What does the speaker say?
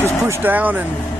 just push down and